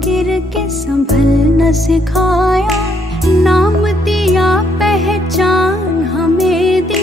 के संभलना सिखाया। नाम दिया, पहचान हमें दी।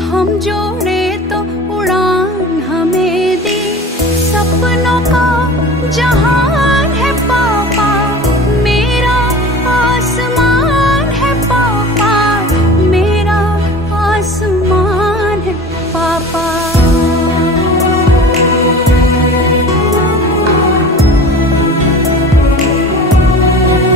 हम जोड़े तो उड़ान हमें दी। सपनों का जहान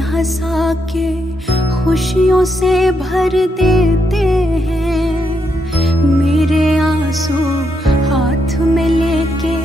हंसा के खुशियों से भर देते हैं। मेरे आँसू हाथ में लेके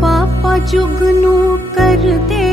पापा जुगनू कर देते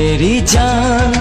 मेरी जान